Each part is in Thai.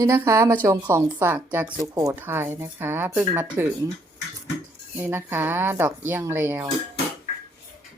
นี่นะคะมาชมของฝากจากสุโขทัยนะคะเพิ่งมาถึง นี่นะคะ ดอกเอี้ยงแล้ว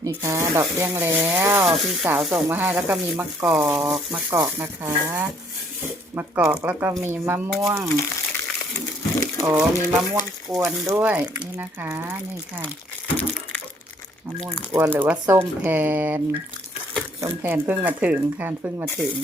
นี่ค่ะ ดอกเอี้ยงแล้ว พี่สาวส่งมาให้แล้วก็มีมะกอกมะกอกนะคะมะกอกแล้วก็มีมะม่วงโอ้มีมะม่วงกวนด้วยนี่นะคะนี่ค่ะมะม่วงกวนหรือว่าส้มแผนส้มแผนเพิ่งมาถึงค่ะเพิ่งมาถึง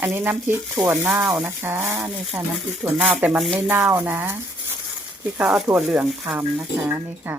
อันนี้น้ำพริกถั่วเน่านะคะนี่ค่ะน้ำพริกถั่วเน่าแต่มันไม่เน่านะ ที่เขาเอาถั่วเหลืองทำนะคะนี่ค่ะ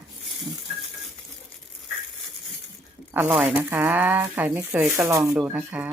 อร่อยนะคะ ใครไม่เคยก็ลองดูนะคะ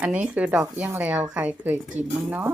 อันนี้คือดอกเอี้ยงแล้วใครเคยกินมั้งเนาะ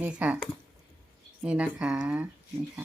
นี่ค่ะ นี่นะคะนี่ค่ะ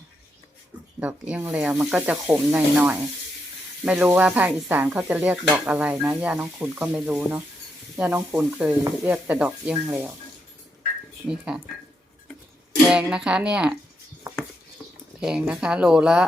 ดอกเอี้ยงแล้วมันก็จะขมหน่อยๆไม่รู้ว่าภาคอีสานเขาจะเรียกดอกอะไรนะย่าน้องคุณก็ไม่รู้เนาะ ย่าน้องคุณเคยเรียกแต่ดอกเอี้ยงแล้ว นี่ค่ะ แพงนะคะเนี่ย แพงนะคะ โลละ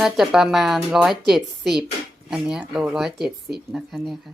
น่าจะประมาณร้อยเจ็ดสิบอันเนี้ยโลร้อยเจ็ดสิบนะคะเนี่ยค่ะ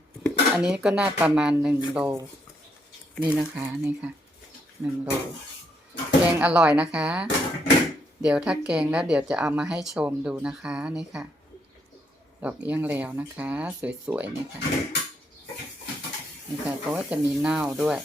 อันนี้ก็น่าประมาณหนึ่งโล นี่นะคะนี่ค่ะหนึ่งโล แกงอร่อยนะคะ เดี๋ยวถ้าแกงแล้วเดี๋ยวจะเอามาให้ชมดูนะคะนี่ค่ะ ดอกเอี้ยงแล้วนะคะ สวยๆนี่ค่ะ นี่ค่ะก็จะมีเน่าด้วย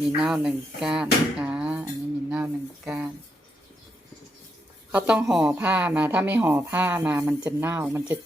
มีเน่าหนึ่งก้านนะคะอันนี้มีเน่าหนึ่งก้านเขาต้องห่อผ้ามา ถ้าไม่ห่อผ้ามา มันจะเน่า มันจะ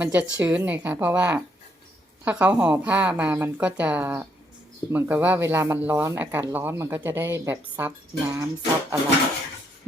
มันจะชื้นเลยค่ะ เพราะว่าถ้าเขาห่อผ้ามามันก็จะเหมือนกับว่าเวลามันร้อนอากาศร้อนมันก็จะได้แบบซับน้ำซับอะไร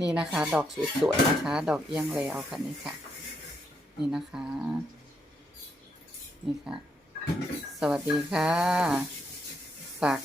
นี่นะคะ ดอกสวยๆนะคะ ดอกเอี้ยงแล้วค่ะนี่ค่ะ นี่นะคะ นี่ค่ะ สวัสดีค่ะ ฝาก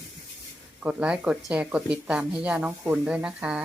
กดไลค์ กดแชร์ กดติดตามให้ย่าน้องคุณด้วยนะคะ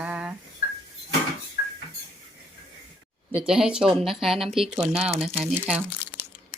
เดี๋ยวจะให้ชมนะคะ น้ำพริกถั่วเน่านะคะ นี่ค่ะ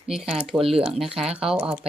นี่ค่ะถั่วเหลืองนะคะ เขาเอาไป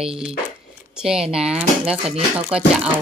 แช่น้ำแล้วคราวนี้เขาก็จะเอา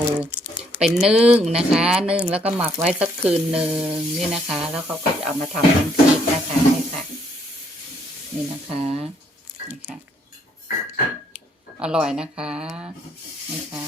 ไปนึ่งนะคะ นึ่งแล้วก็หมักไว้สักคืนหนึ่งนี่นะคะ แล้วเขาก็จะเอามาทำน้ำพริกนะคะนี่ค่ะ นี่นะคะนี่ค่ะ อร่อยนะคะ นี่ค่ะ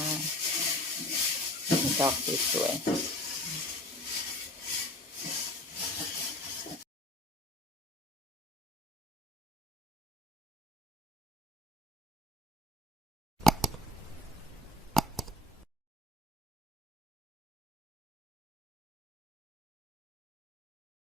ดอกสวยๆ